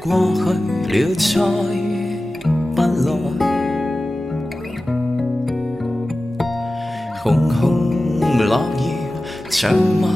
过去了，再不来。红红落叶长埋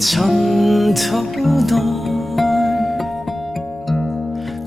尘土内，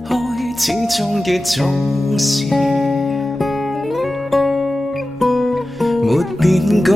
开始终结总是没变改。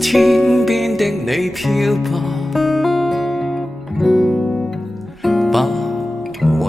天边的你飘泊。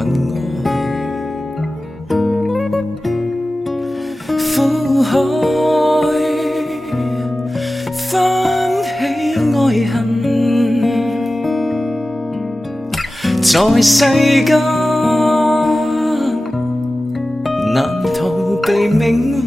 云外，苦海翻起爱恨，在世间难逃避命运。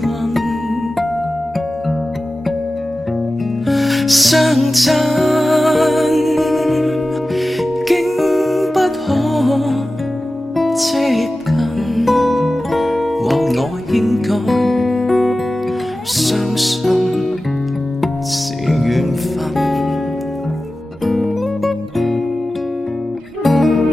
相衬，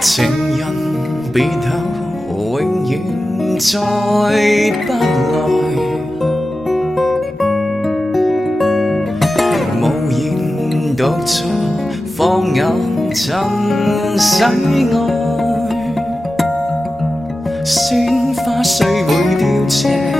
情人别后，永远再不来。无言独坐，放眼尘世外。鲜花虽会凋谢，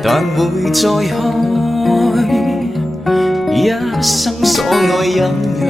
但会再开。一生所爱隐约，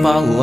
白云外，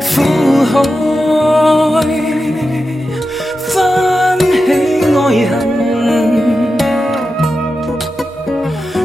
苦海翻起爱恨，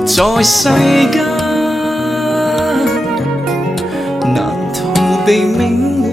在世间难逃避命运。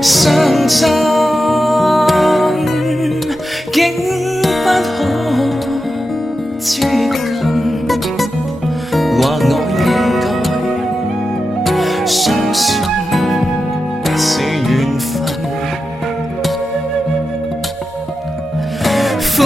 相衬，竟不可接近。或我应该相信是缘分。苦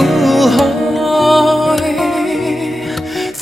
海翻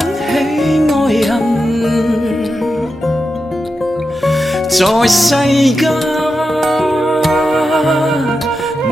起爱恨。在世间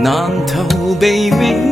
难逃避命运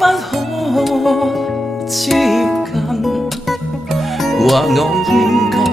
不可接近，或我应该。